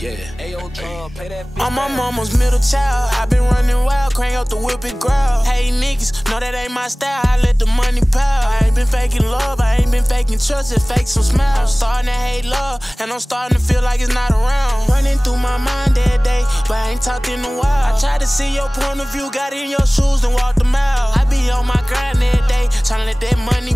love. Pay that I'm my mama's middle child. I been running wild, crank up the whip it growl. Hey niggas, know that ain't my style. I let the money pile. I ain't been faking love, I ain't been faking trust, it fake some smiles. I'm starting to hate love, and I'm starting to feel like it's not around. Running through my mind that day, but I ain't talked in a while. I tried to see your point of view, got in your shoes and walked a mile. I be on my grind every day, trying to let that money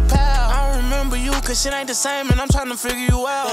pile. I don't remember you, cause shit ain't the same, and I'm trying to figure you out.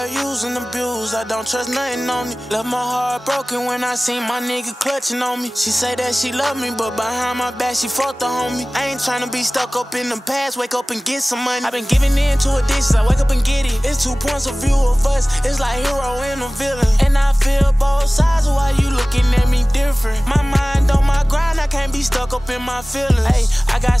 Used and abused, I don't trust nothing on me. Left my heart broken when I seen my nigga clutching on me. She say that she love me, but behind my back she fought the homie. I ain't trying to be stuck up in the past, wake up and get some money. I been giving in to addictions, I wake up and get it. It's two points of view of us, it's like hero and a villain. And I feel both sides, why you looking at me different? My mind on my grind, I can't be stuck up in my feelings. Hey, I got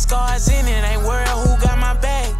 scars in it, ain't worried who got my back.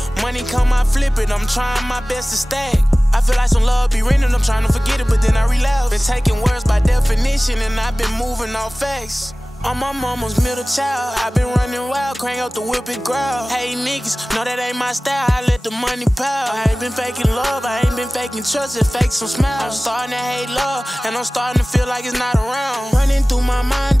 Money come, I flip it, I'm trying my best to stack. I feel like some love be rented, I'm trying to forget it, but then I relapse. Been taking words by definition, and I've been moving off facts. I'm my mama's middle child. I've been running wild, crank out the whip it growl. Hey niggas, know that ain't my style. I let the money pile. I ain't been faking love, I ain't been faking trust, it fake some smiles. I'm starting to hate love, and I'm starting to feel like it's not around. Running through my mind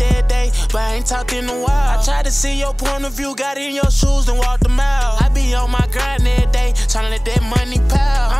that day, but I ain't talked in a while. I tried to see your point of view, got in your shoes and walked a mile. I be on my grind every day, trying to let that money pile. I don't remember you,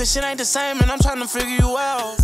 cause shit ain't the same, and I'm trying to figure you out.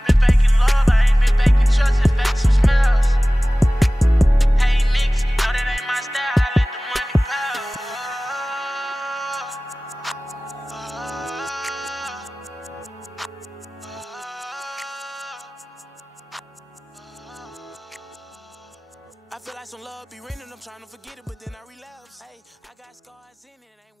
I feel like some love be rented, I'm trying to forget it, but then I relapse. Hey, I got scars in it, ain't.